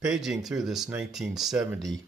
Paging through this 1970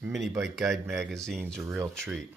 mini bike guide magazine's a real treat.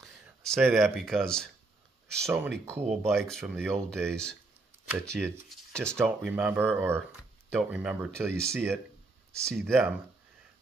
I say that because there's so many cool bikes from the old days that you just don't remember or don't remember till you see it, see them.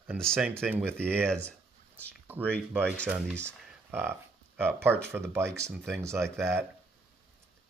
And the same thing with the ads. It's great bikes on these uh, uh, parts for the bikes and things like that.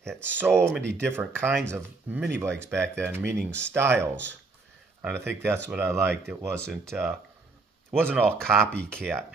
Had so many different kinds of mini bikes back then, meaning styles and I think that's what I liked. It wasn't uh, it wasn't all copycat.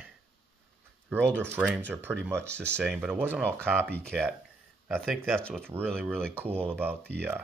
Your older frames are pretty much the same, but it wasn't all copycat. I think that's what's really really cool about the uh,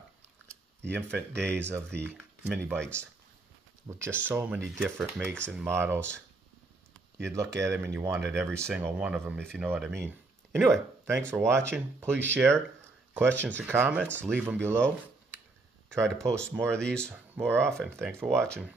the infant days of the mini bikes. With just so many different makes and models. You'd look at them and you wanted every single one of them, if you know what I mean. Anyway, thanks for watching. Please share. Questions or comments, leave them below try to post more of these more often. Thanks for watching.